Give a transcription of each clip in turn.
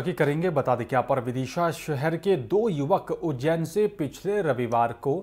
की करेंगे, बता दें कि यहाँ पर विदिशा शहर के दो युवक उज्जैन से पिछले रविवार को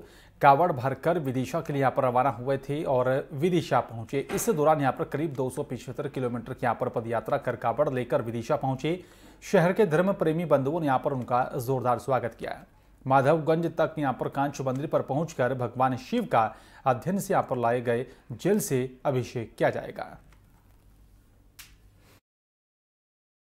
कावड़ भरकर विदिशा के लिए यहाँ पर रवाना हुए थे और विदिशा पहुँचे। इस दौरान यहाँ पर करीब दो किलोमीटर की यहाँ पर पदयात्रा कर कावड़ लेकर विदिशा पहुँचे। शहर के धर्म प्रेमी बंधुओं ने यहाँ पर उनका जोरदार स्वागत किया। माधवगंज तक यहाँ पर कांच मंदिर पर पहुंचकर भगवान शिव का अध्ययन से यहाँ पर लाए गए जल से अभिषेक किया जाएगा।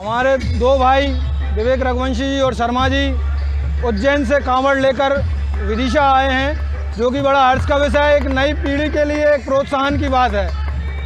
हमारे दो भाई, विवेक रघुवंशी जी और शर्मा जी, उज्जैन से कांवड़ लेकर विदिशा आए हैं, जो कि बड़ा हर्ष का विषय है। एक नई पीढ़ी के लिए एक प्रोत्साहन की बात है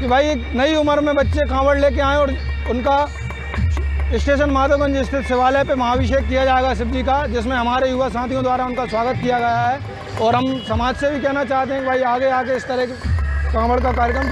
कि भाई, एक नई उम्र में बच्चे कांवड़ लेके आए और उनका स्टेशन माधवगंज स्थित शिवालय पे महाभिषेक किया जाएगा शिव जी का, जिसमें हमारे युवा साथियों द्वारा उनका स्वागत किया गया है। और हम समाज से भी कहना चाहते हैं कि भाई, आगे आगे इस तरह के कांवड़ का कार्यक्रम